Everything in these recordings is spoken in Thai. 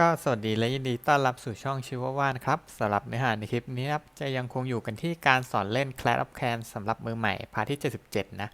ก็สวัสดีและยินดีต้อนรับสู่ช่องชิวว่านครับสำหรับเนื้อหาในคลิปนี้ครับจะยังคงอยู่กันที่การสอนเล่น Clash of Clans สำหรับมือใหม่พาร์ทที่ 77 นะ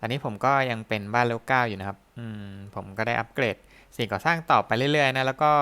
ตอนนี้ผมก็ยังเป็นบ้านเลเวลเก้าอยู่นะครับอืมผมก็ได้อัปเกรด สิ่งก่อสร้างต่อไปเรื่อยๆนะ แล้วก็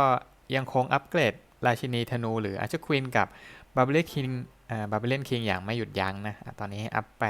ยังคงอัปเกรด ราชินีธนู หรืออาร์เชอร์ควีนกับบา b เล n คิงอ่าบา b เล n คิงอย่างไม่หยุดยั้งนะ ตอนนี้อัพไป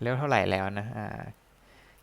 เลเวเท่าไหร่แล้วนะอ่า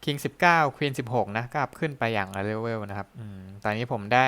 คิง19ควีน16นะก็อัพขึ้นไปอย่างละเลเวลนะครับอมตอนนี้ผมได้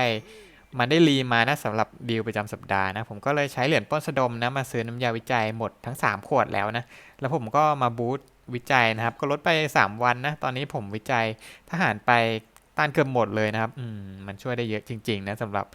มันได้รีมานะสำหรับดีลประจำสัปดาห์นะ ผมก็เลยใช้เหรียญปล้นสะดมนะมาซื้อน้ำยาวิจัยหมดทั้ง 3 ขวดแล้วนะ แล้วผมก็มาบูตวิจัยนะครับ ก็ลดไป 3 วันนะ ตอนนี้ผมวิจัยทหารไปต้านเกือบหมดเลยนะครับอืมมันช่วยได้เยอะจริง ๆ นะสำหรับ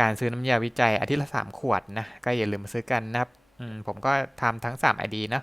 การซื้อน้ำยาวิจัยอาทิตย์ละ 3 ขวดนะ ก็อย่าลืมมาซื้อกันนะครับอืมผมก็ทำทั้ง 3 ID นะ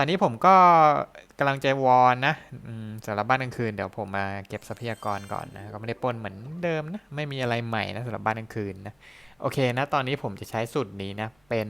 อนนี้ผมก็กำลังใจวอนนะสำหรับบ้านกลางคืนเดี๋ยวผมมาเก็บทรัพยากรก่อนนะก็ไม่ได้ปนเหมือนเดิมนะไม่มีอะไรใหม่นะสำหรับบ้านกลางคืนนะโอเคนะตอนนี้ผมจะใช้สูตรนี้นะเป็น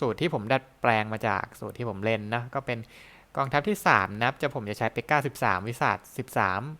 สูตรที่ผมดัดแปลงมาจากสูตรที่ผมเล่นนะก็เป็นกองทัพที่ 3นะจะผมจะใช้เปก้า13วิสาด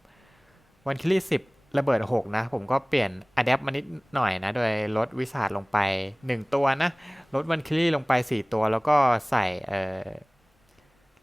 13วันคิลี่10ระเบิด 6 นะ ผมก็เปลี่ยนอะแดปมานิดหน่อยนะ โดยลดวิสาดลงไป 1 ตัวนะ ลดวันคลี่ลงไป 4 ตัว แล้วก็ใส่เอ่อ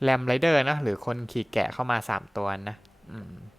แรมไรเดอร์นะหรือคนขี่แกะเข้ามา 3 ตัวนะ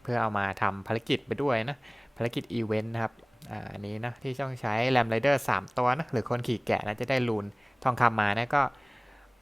เพื่อเอามาทำภารกิจไปด้วยนะ ภารกิจอีเวนต์นะครับอ,อันนี้นะที่ต้องใช้แรมไรเดอร์3ตัวนะหรือคนขี่แกะนะจะได้ลูนทองคำมานะก็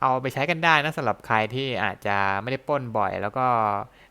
เอาไปใช้กันได้นะสำหรับใครที่อาจจะไม่ได้ป้นบ่อย แล้วก็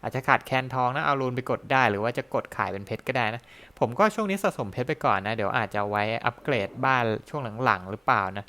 อาจจะขาดแคลนทองนะเอาลูนไปกดได้หรือว่าจะกดขายเป็นเพชรก็ได้นะผมก็ช่วงนี้สะสมเพชรไปก่อนนะเดี๋ยวอาจจะไว้อัปเกรดบ้านช่วงหลังๆหรือเปล่านะ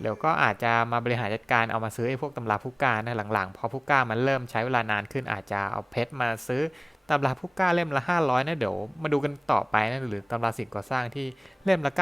เดี๋ยวก็อาจจะมาบริหารจัดการเอามาซื้อไอ้พวกตำราผู้กล้านะหลังๆ พอผู้กล้ามันเริ่มใช้เวลานานขึ้นอาจจะเอาเพชรมาซื้อตำราผู้กล้าเล่มละ 500 นะเดี๋ยวมาดูกันต่อไปนะหรือตำราสิ่งก่อสร้างที่เล่มละ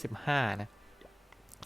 925 นะ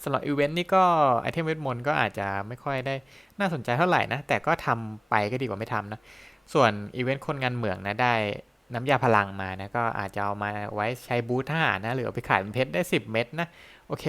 สำหรับอีเวนต์นี่ก็ไอเทมเวทมนต์ก็อาจจะไม่ค่อยได้น่าสนใจเท่าไหร่นะ แต่ก็ทำไปก็ดีกว่าไม่ทำนะ ส่วนอีเวนต์คนงานเหมืองนะได้น้ำยาพลังมานะ ก็อาจจะเอามาไว้ใช้บูททหารนะ หรือเอาไปขายเป็นเพชรได้ 10 เม็ดนะ โอเค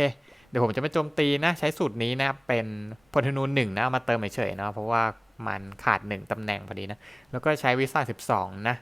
เดี๋ยวผมจะไม่โจมตีนะ ใช้สูตรนี้นะเป็นพลธนูหนึ่งนะมาเติมเฉยๆนะเพราะว่ามันขาดหนึ่งตำแหน่งพอดีนะ แล้วก็ใช้วิซ่า12 นะ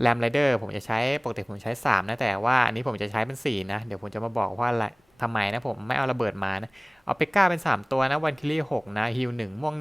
แรมไรเดอร์ผมจะใช้ปกติผมใช้ 3 นะ แต่ว่าอันนี้ผมจะใช้เป็น 4 นะ เดี๋ยวผมจะมาบอกว่าอะไรทำไมนะผมไม่เอาระเบิดมานะ เอาเปก้าเป็น 3 ตัวนะวันคิลี่6นะฮิล1ม่วง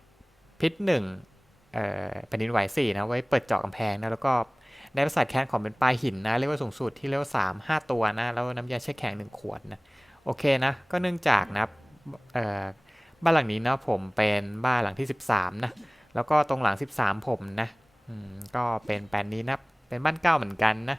1 พิษ1เอ่อแผ่นดินไหว4นะ ไว้เปิดเจาะกำแพงนะ แล้วก็ได้ประสาทแคนของเป็นปลายหินนะ เรียกว่าสูงสุดที่เลเวล3 5 ตัวนะ แล้วน้ำยาแช่แข็ง1ขวดนะ โอเคนะ ก็เนื่องจากนะบ้านหลังนี้นะผมเป็นบ้านหลังที่ 13 นะ แล้วก็ตรงหลัง 13 ผมนะก็เป็นแปลนนี้นะ เป็นบ้านเก้าเหมือนกันนะ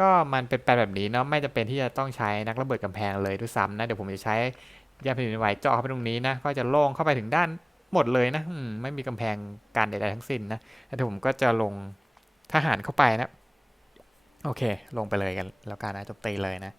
ก็มันเป็นแปลนแบบนี้เนาะ ไม่จะเป็นที่จะต้องใช้นักระเบิดกำแพงเลยด้วยซ้ำนะ เดี๋ยวผมจะใช้ยาแผ่นดินไหวเจาะเข้าไปตรงนี้นะ ก็จะโล่งเข้าไปถึงด้านหมดเลยนะไม่มีกำแพงการใดๆทั้งสิ้นนะแล้วผมก็จะลงทหารเข้าไปนะ โอเค ลงไปเลยกันแล้วการนะจบตีเลยนะ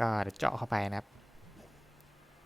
ก็เจาะเข้าไปนะครับ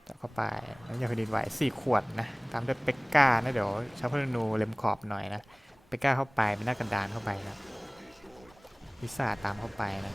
เจาะเข้าไปน้ำยาแผ่นดินไหวสี่ขวดนะ ตามด้วยเปกก้านะเดี๋ยวใช้พลนูเลมขอบหน่อยนะ เปกก้าเข้าไปเป็นหน้ากันดานเข้าไปนะวิสาตามเข้าไปนะ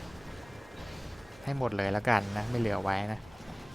ให้หมดเลยแล้วกันนะ ไม่เหลือไว้นะ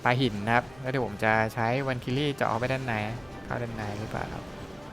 ปลาหินนะครับ แล้วเดี๋ยวผมจะใช้วันคิลี่เจาะเข้าไปด้านใน เข้าด้านในหรือเปล่า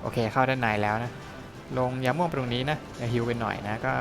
โอเคเข้าด้านในแล้วนะ ลงยาม่วงตรงนี้นะยาฮิวไปหน่อยนะ ก็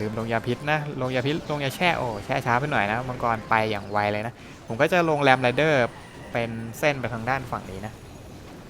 ลืมลงยาพิษนะลงยาพิษลงยาแช่โอ้แช่ช้าไปหน่อยนะมังกรไปอย่างไวเลยนะ ผมก็จะลงแรมไรเดอร์เป็นเส้นไปทางด้านฝั่งนี้นะ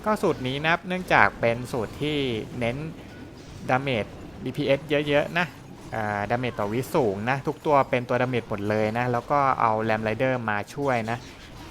ก็สูตรนี้นะเนื่องจากเป็นสูตรที่เน้นดาเมจ DPS เยอะๆนะดาเมจต่อวิสูงนะทุกตัวเป็นตัวดาเมจหมดเลยนะ แล้วก็เอาแรมไรเดอร์มาช่วยนะ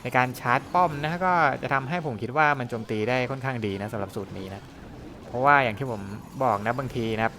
ในการชาร์จป้อมนะก็จะทำให้ผมคิดว่ามันโจมตีได้ค่อนข้างดีนะสำหรับสูตรนี้นะ เพราะว่าอย่างที่ผมบอกนะบางทีนะครับ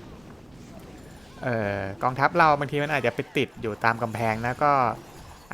เอ่อกองทัพเราบางทีมันอาจจะไปติดอยู่ตามกำแพงนะก็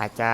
อาจจะ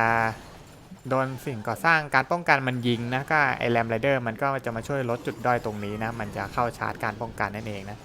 โดนสิ่งก่อสร้างการป้องกันมันยิงนะก็ไอแรมไรเดอร์มันก็จะมาช่วยลดจุดด้อยตรงนี้นะ มันจะเข้าชาร์จการป้องกันนั่นเองนะ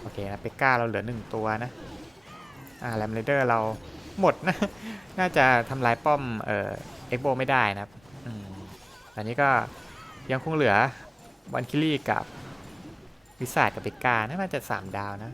โอเคนะเปก้าเราเหลือหนึ่งตัวนะอ่าแรมไรเดอร์เราหมดนะ น่าจะทำลายป้อมเอ่อเอ็กโบไม่ได้นะอืมอันนี้ก็ยังคงเหลือวันคิลี่กับวิสาดกับเปก้าน่าจะสามดาวนะ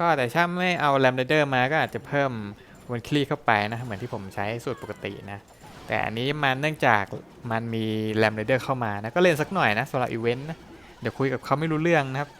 ก็แต่ถ้าไม่เอาแรมเดอร์มาก็อาจจะเพิ่มวันคลีเข้าไปนะ เหมือนที่ผมใช้สูตรปกตินะ แต่อันนี้มันเนื่องจากมันมีแรมเดอร์เข้ามานะ ก็เล่นสักหน่อยนะสำหรับอีเวนต์นะ เดี๋ยวคุยกับเขาไม่รู้เรื่องนะครับ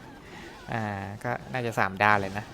อ่า ก็น่าจะ 3 ดาวเลยนะ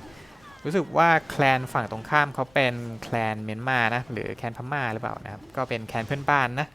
รู้สึกว่าแคลนฝั่งตรงข้ามเขาเป็นแคลนเมียนมานะ หรือแคลนพม่าหรือเปล่านะครับ ก็เป็นแคลนเพื่อนบ้านนะ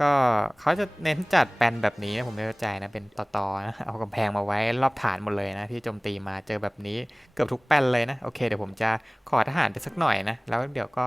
ก็เขาจะเน้นจัดแปนแบบนี้นะผมไม่เข้าใจนะเป็นต่อๆนะเอากำแพงมาไว้รอบฐานหมดเลยนะที่โจมตีมาเจอแบบนี้เกือบทุกแปนเลยนะโอเคเดี๋ยวผมจะขอทหารไปสักหน่อยนะแล้วเดี๋ยวก็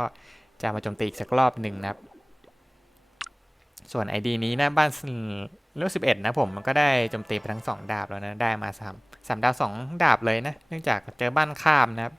จะมาโจมตีอีกสักรอบหนึ่งนะครับ ส่วน ID นี้นะบ้านเลือก11นะผมมันก็ได้โจมตีไปทั้ง2ดาบแล้วนะได้มา3 3ดาว2ดาบเลยนะเนื่องจากเจอบ้านข้ามนะครับ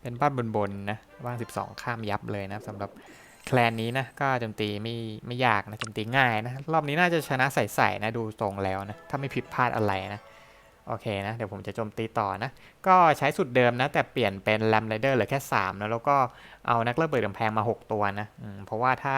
เป็นบ้านบนๆนะบ้าน12ข้ามยับเลยนะสำหรับ แคลนนี้นะก็โจมตีไม่ไม่ยากนะโจมตีง่ายนะ รอบนี้น่าจะชนะใส่ๆนะดูตรงแล้วนะ ถ้าไม่ผิดพลาดอะไรนะ โอเคนะ เดี๋ยวผมจะโจมตีต่อนะ ก็ใช้สุดเดิมนะ แต่เปลี่ยนเป็นแรมไรเดอร์เหลือแค่ 3 นะ แล้วก็เอานักระเบิดกำแพงมา 6 ตัวนะเพราะว่าถ้า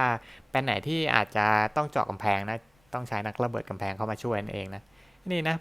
เป็นไหนที่อาจจะต้องเจาะกำแพงนะ ต้องใช้นักระเบิดกำแพงเข้ามาช่วยนั่นเองนะ นี่นะ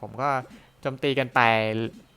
ผมก็โจมตีกันไป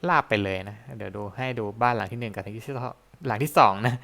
ลาบไปเลยนะ เดี๋ยวดูให้ดูบ้านหลังที่หนึ่งกับหลังที่สองหลังที่สองนะ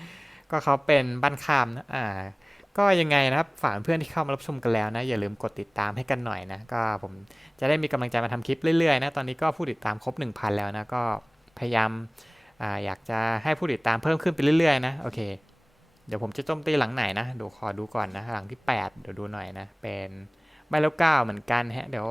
ก็เขาเป็นบ้านข้ามนะอ่าก็ยังไงนะครับฝากเพื่อนที่เข้ามารับชมกันแล้วนะ อย่าลืมกดติดตามให้กันหน่อยนะ ก็ผมจะได้มีกำลังใจมาทำคลิปเรื่อยๆนะตอนนี้ก็ผู้ติดตามครบ 1,000 แล้วนะก็พยายามอ่าอยากจะให้ผู้ติดตามเพิ่มขึ้นไปเรื่อยๆนะโอเค เดี๋ยวผมจะโจมตีหลังไหนนะดูขอดูก่อนนะหลังที่ 8 เดี๋ยวดูหน่อยนะเป็นบ้านแล้วเก้าเหมือนกันฮะเดี๋ยว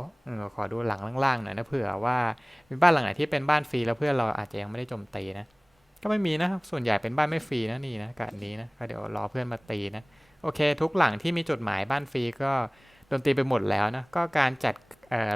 ขอดูหลังล่างๆหน่อยนะเผื่อว่ามีบ้านหลังไหนที่เป็นบ้านฟรีแล้วเพื่อนเราอาจจะยังไม่ได้โจมตีนะ ก็ไม่มีนะ ส่วนใหญ่เป็นบ้านไม่ฟรีนะนี่นะกับนนี้นะก็เดี๋ยวรอเพื่อนมาตีนะโอเค ทุกหลังที่มีจดหมายบ้านฟรีก็โดนตีไปหมดแล้วนะก็การจัด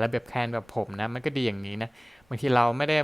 ระเบียบแคนแบบผมนะมันก็ดีอย่างนี้นะบางทีเราไม่ได้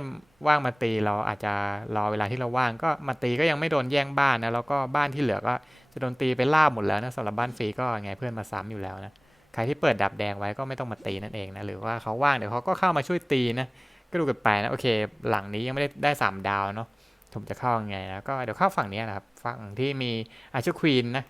ว่างมาตีเราอาจจะรอเวลาที่เราว่างก็มาตีก็ยังไม่โดนแย่งบ้านนะแล้วก็บ้านที่เหลือก็จะโดนตีไปล่าบหมดแล้วนะสำหรับบ้านฟรีก็ไงเพื่อนมาซ้ำอยู่แล้วนะใครที่เปิดดับแดงไว้ก็ไม่ต้องมาตีนั่นเองนะหรือว่าเขาว่างเดี๋ยวเขาก็เข้ามาช่วยตีนะก็ดูกันไปนะโอเค หลังนี้ยังไม่ได้ได้สามดาวเนาะ ผมจะเข้ายังไงนะก็เดี๋ยวเข้าฝั่งนี้นะครับ ฝั่งที่มีอาชูควีนนะ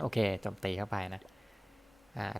โอเคโจมตีเข้าไปนะ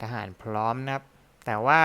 ทหารพร้อมนะครับ แต่ว่า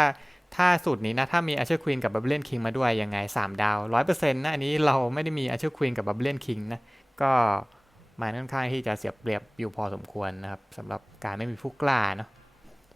ถ้าสูตรนี้นะ ถ้ามีอาชอร์ควีนกับบับเบิลคิงมาด้วยยังไง 3 ดาว 100%นะ อันนี้เราไม่ได้มีอาชอร์ควีนกับบับเบิลคิงนะ ก็มาค่อนข้างที่จะเสียบเปรียบอยู่พอสมควรนะครับสำหรับการไม่มีผู้กล้าเนาะ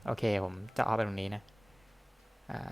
โอเคผมจะเอาไปตรงนี้นะ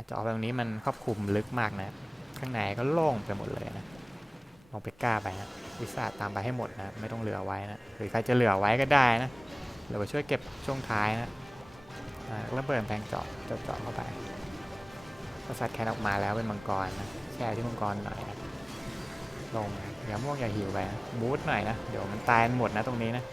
จะเอาไปตรงนี้มันครอบคลุมลึกมากนะ ข้างในก็โล่งไปหมดเลยนะ ลองไปกล้าไปนะวิสาตามไปให้หมดนะ ไม่ต้องเหลือไว้นะ หรือใครจะเหลือไว้ก็ได้นะหรือว่าช่วยเก็บช่วงท้ายนะอ่าระเบิดแพงเจาะเจาะเจาะเข้าไปก็สัตว์แคนออกมาแล้วเป็นมังกรนะแช่ที่มังกรหน่อยนะลงอย่าม่วงอย่าหิวไปนะบูทหน่อยนะ เดี๋ยวมันตายหมดนะตรงนี้นะ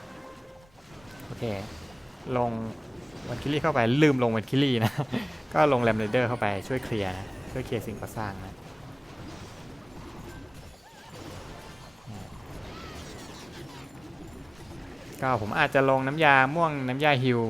โอเค ลงวันคิลี่เข้าไปลืมลงวันคิลี่นะ ก็ลงแรมเรเดอร์เข้าไปช่วยเคลียร์นะ ช่วยเคลียร์สิ่งก่อสร้างนะ ก็ผมอาจจะลงน้ำยาม่วงน้ำยาฮิว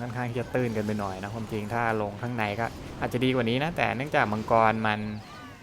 ค่อนข้างจะตื้นกันไปหน่อยนะความจริงถ้าลงข้างในก็อาจจะดีกว่านี้นะแต่เนื่องจากมังกรมัน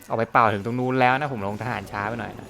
ออกไปเป่าถึงตรงนู้นแล้วนะผมลงทหารช้าไปหน่อยนะ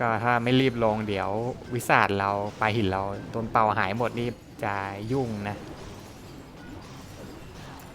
ก็ถ้าไม่รีบลงเดี๋ยววิสาดเราปลายหินเราโดนเป่าหายหมดนี่จะยุ่งนะ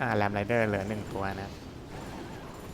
อ่าแรมไรเดอร์เหลือหนึ่งตัวนะ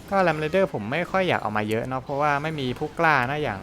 ก็แรมไรเดอร์ผมไม่ค่อยอยากเอามาเยอะเนาะเพราะว่าไม่มีผู้กล้านะอย่าง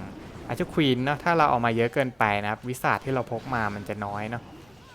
อาจจะควีนเนาะถ้าเราเอามาเยอะเกินไปนะครับ วิสาที่เราพกมามันจะน้อยเนาะ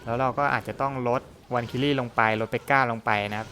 แล้วเราก็อาจจะต้องลดวันคิลี่ลงไปลดเปก้าลงไปนะครับ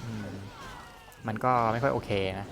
มันก็ไม่ค่อยโอเคนะ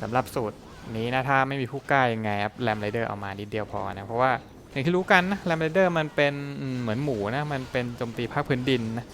สำหรับสูตรนี้นะถ้าไม่มีผู้กล้ายังไงครับแรมไรเดอร์เอามานิดเดียวพอนะเพราะว่าอย่างที่รู้กันนะแรมไรเดอร์มันเป็นเหมือนหมูนะมันเป็นโจมตีภาคพื้นดินนะ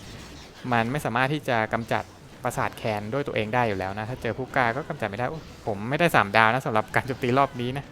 มันไม่สามารถที่จะกำจัดปราสาทแคนด้วยตัวเองได้อยู่แล้วนะถ้าเจอผู้กล้าก็กำจัดไม่ได้ผมไม่ได้สามดาวนะสำหรับการโจมตีรอบนี้นะ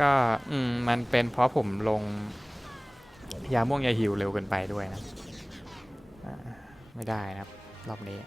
ก็อืมมันเป็นเพราะผมลง ยาม่วงยาหิวเร็วเกินไปด้วยนะไม่ได้นะครับ รอบนี้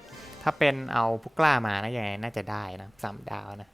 ถ้าเป็นเอาผู้กล้ามานะยังไงน่าจะได้นะสามดาวนะ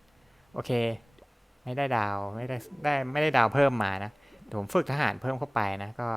โอเค ไม่ได้ดาวไม่ได้ได้ไม่ได้ดาวเพิ่มมานะเดี๋ยวผมฝึกทหารเพิ่มเข้าไปนะ ก็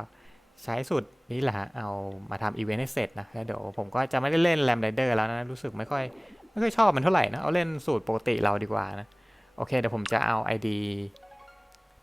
ใช้สูตรนี้แหละฮะเอามาทำอีเวนต์ให้เสร็จนะแล้วเดี๋ยวผมก็จะไม่ได้เล่นแรมไรเดอร์แล้วนะรู้สึกไม่ค่อยไม่ค่อยชอบมันเท่าไหร่นะเอาเล่นสูตรปกติเราดีกว่านะโอเคเดี๋ยวผมจะเอา ID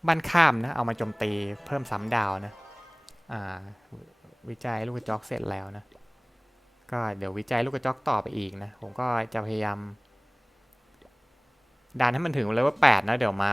บ้านข้ามนะ เอามาโจมตีเพิ่มซ้ำดาวนะอ่าวิจัยลูกกระจอกเสร็จแล้วนะ ก็เดี๋ยววิจัยลูกกระจอกต่อไปอีกนะ ผมก็จะพยายามดันให้มันถึงเลเวลแปดนะ เดี๋ยวมา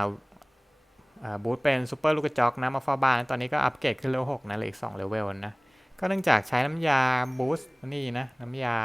บูทเป็นซูเปอร์ลูกกระจอกนะ มาฟาบ้าน ตอนนี้ก็อัปเกรดขึ้นเลเวลหกนะเหลืออีกสองเลเวลนะ ก็เนื่องจากใช้น้ำยาบูสต์นี่นะ น้ำยา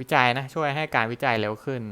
วิจัยนะ ช่วยให้การวิจัยเร็วขึ้น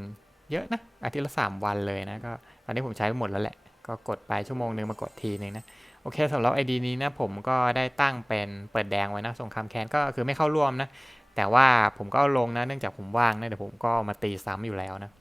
เยอะนะ อาทิตย์ละสามวันเลยนะ ก็ตอนนี้ผมใช้ไปหมดแล้วแหละ ก็กดไปชั่วโมงหนึ่งมากดทีนึงนะโอเคสำหรับ ID นี้นะผมก็ได้ตั้งเป็นเปิดแดงไว้นะสงครามแคนก็คือไม่เข้าร่วมนะ แต่ว่าผมก็เอาลงนะเนื่องจากผมว่างนะเดี๋ยวผมก็มาตีซ้ำอยู่แล้วนะ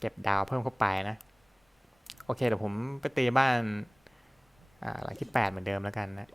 เก็บดาวเพิ่มเข้าไปนะ โอเคเดี๋ยวผมไปตีบ้านอ่าหลังที่แปดเหมือนเดิมแล้วกันนะ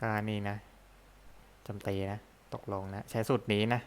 ก็นี่นะจมตีนะ ตกลงนะ ใช้สูตรนี้นะ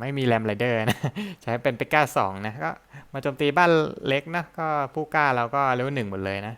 ไม่มีแรมไรเดอร์นะ ใช้เป็นเปก้าสองนะ ก็มาโจมตีบ้านเล็กนะ ก็ผู้กล้าเราก็เลเวลหนึ่งหมดเลยนะ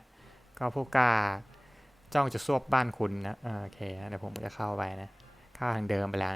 ก็ผู้กล้าจ้องจะซวบบ้านคุณนะโอเคนะเดี๋ยวผมจะเข้าไปนะ เข้าทางเดิมไปแล้ว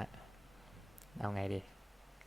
เอาไงดี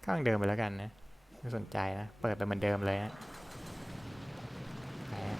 เข้าทางเดิมไปแล้วกันนะ ไม่สนใจนะ เปิดไปเหมือนเดิมเลยนะไปฮะ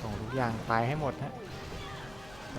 ส่งทุกอย่างไปให้หมดฮะ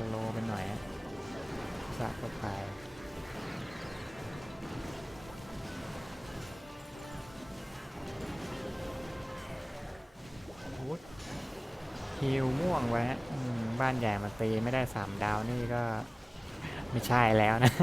โลว์ไปหน่อยฮะ สะเข้าไปฮิวม่วงไว้ฮะบ้านใหญ่มาตีไม่ได้สามดาวนี่ก็ไม่ใช่แล้วนะ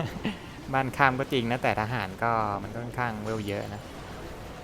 บ้านข้ามก็จริงนะ แต่ทหารก็มันค่อนข้างเวลเยอะนะ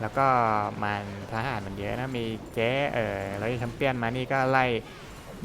แล้วก็มันทหารมันเยอะนะ มีเจ๊เออแล้วแชมเปี้ยนมานี่ก็ไล่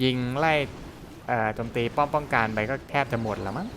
ยิงไล่เอ่อโจมตีป้อมป้องกันไปก็แทบจะหมดแล้วมั้ง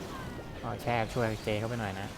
ก็แช่ช่วยเจเข้าไปหน่อยนะ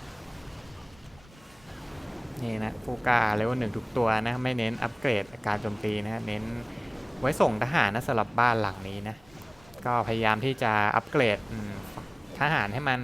นี่นะฟูกาเลเวลหนึ่งทุกตัวนะ ไม่เน้นอัปเกรดการโจมตีนะ เน้นไว้ส่งทหารนะสำหรับบ้านหลังนี้นะ ก็พยายามที่จะอัปเกรดทหารให้มัน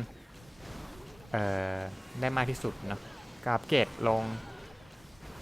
ได้มากที่สุดเนาะก็อัปเกรดลง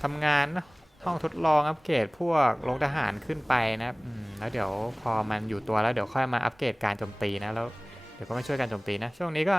ทำงานเนะห้องทดลองอัปเกรดพวกลงทหารขึ้นไปนะแล้วเดี๋ยวพอมันอยู่ตัวแล้วเดี๋ยวค่อยมาอัปเกรดการโจมตีนะแล้วเดี๋ยวก็มาช่วยการโจมตีนะ ช่วงนี้ก็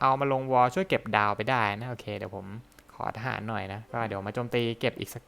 เอามาลงวอลช่วยเก็บดาวไปได้นะโอเคเดี๋ยวผมขอทหารหน่อยนะก็เดี๋ยวมาโจมตีเก็บอีกสัก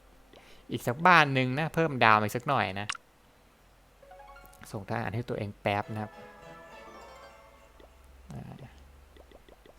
อีกสักบ้านหนึ่งนะเพิ่มดาวอีกสักหน่อยนะ ส่งทหารให้ตัวเองแป๊บนะครับ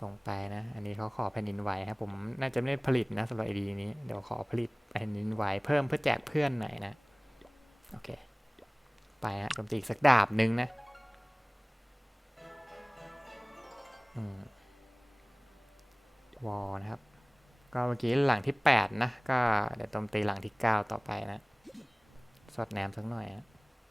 ส่งไปนะ อันนี้เขาขอแผ่นดินไหวครับผมน่าจะไม่ได้ผลิตนะสำหรับไอดีนี้เดี๋ยวขอผลิตแผ่นดินไหวเพิ่มเพื่อแจกเพื่อนหน่อยนะโอเค ไปฮะโจมตีอีกสักดาบหนึ่งนะอืม วอลนะครับ ก็เมื่อกี้หลังที่ 8 นะ ก็เดี๋ยวโจมตีหลังที่ 9 ต่อไปนะ สอดแนมสักหน่อยนะ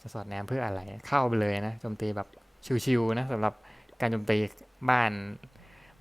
จะสอดแนมเพื่ออะไร เข้าไปเลยนะโจมตีแบบชิวๆนะสำหรับการโจมตีบ้าน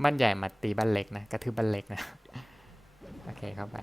บ้านใหญ่มาตีบ้านเล็กนะกระทืบบ้านเล็กนะโอเคเข้าไป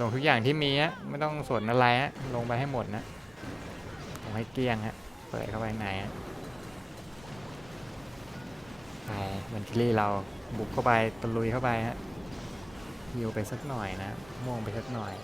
ลงทุกอย่างที่มีฮะไม่ต้องสนอะไรฮะลงไปให้หมดนะลงให้เกลี้ยงฮะเปิดเข้าไปข้างในฮะไปเหมือนคิรี่เรา บุกเข้าไปตะลุยเข้าไปฮะยิวไปสักหน่อยนะม่วงไปสักหน่อย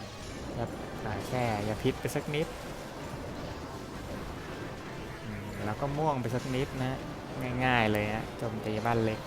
ยับสายแช่ยาพิษไปสักนิดแล้วก็ม่วงไปสักนิดนะง่ายๆเลยฮะโจมตีบ้านเล็ก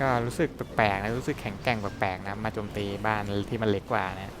ก็รู้สึกแปลกๆนะรู้สึกแข็งแกร่งแปลกๆนะมาโจมตีบ้านที่มันเล็กกว่านะ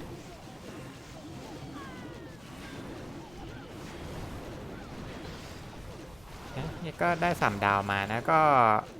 ก็ได้สามดาวมานะก็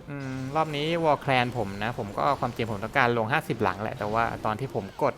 อรอบนี้วอลแคลนผมนะ ผมก็ความจริงผมต้องการลง 50 หลังแหละ แต่ว่าตอนที่ผมกด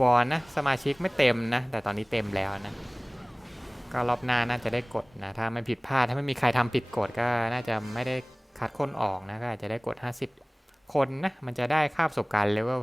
วอลนะ สมาชิกไม่เต็มนะ แต่ตอนนี้เต็มแล้วนะ ก็รอบหน้าน่าจะได้กดนะ ถ้าไม่ผิดพลาด ถ้าไม่มีใครทำผิดกฎก็น่าจะไม่ได้คัดคนออกนะก็อาจจะได้กด 50 คนนะ มันจะได้ค่าประสบการณ์เลเวล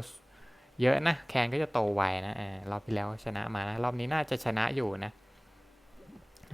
เยอะนะ แคนก็จะโตไวนะอรอบที่แล้วชนะมานะ รอบนี้น่าจะชนะอยู่นะ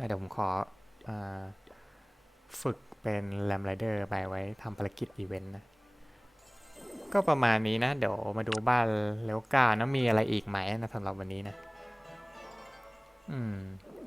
เดี๋ยวผมขอเออ ฝึกเป็นแรมไรเดอร์ไปไว้ทำภารกิจอีเวนต์นะ ก็ประมาณนี้นะ เดี๋ยวมาดูบ้านเลวกานะมีอะไรอีกไหมนะสำหรับวันนี้นะ อืม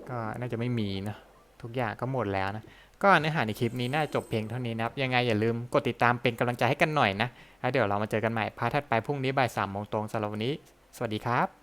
ก็น่าจะไม่มีนะ ทุกอย่างก็หมดแล้วนะ ก็เนื้อหาในคลิปนี้น่าจบเพียงเท่านี้นะครับ ยังไงอย่าลืมกดติดตามเป็นกำลังใจให้กันหน่อยนะ แล้วเดี๋ยวเรามาเจอกันใหม่พาร์ทถัดไปพรุ่งนี้บ่ายสามโมงตรงสำหรับวันนี้ สวัสดีครับ